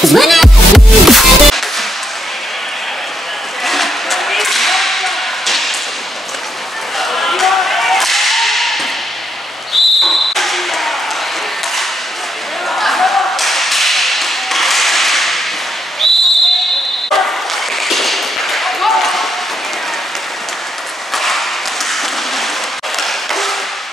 'Cause when I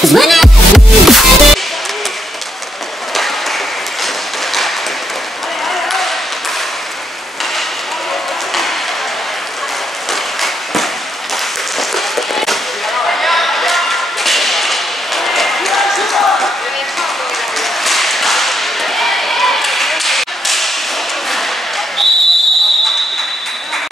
Cause when